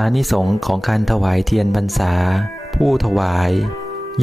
อานิสงส์ของการถวายเทียนพรรษา ผู้ถวาย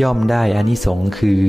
ย่อมได้อานิสงส์คือ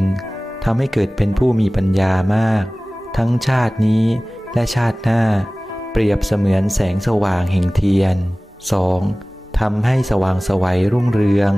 1. ทำให้เกิดเป็นผู้มีปัญญามาก ทั้งชาตินี้และชาติหน้า เปรียบเสมือนแสงสว่างแห่งเทียน 2. ทำให้สว่างสวัยรุ่งเรือง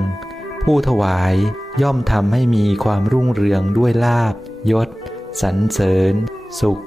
ผู้ถวายย่อมทำให้มีความรุ่งเรืองด้วยลาบยศ สรรเสริญ สุข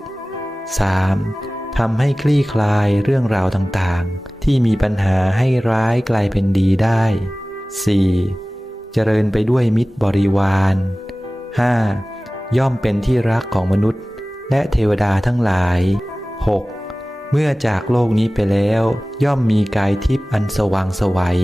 3. ทำให้คลี่คลายเรื่องราวต่างๆ ที่มีปัญหาให้ร้ายกลายเป็นดีได้ 4. เจริญไปด้วยมิตรบริวาร 5. ย่อมเป็นที่รักของมนุษย์ และเทวดาทั้งหลาย 6. เมื่อจากโลกนี้ไปแล้ว ย่อมมีกายทิพย์อันสว่างสวัย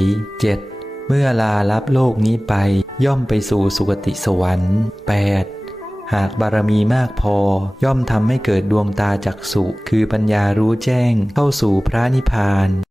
7. เมื่อลาลับโลกนี้ไป ย่อมไปสู่สุคติสวรรค์ 8. หากบารมีมากพอ ย่อมทำให้เกิดดวงตาจักษุคือปัญญารู้แจ้งเข้าสู่พระนิพพาน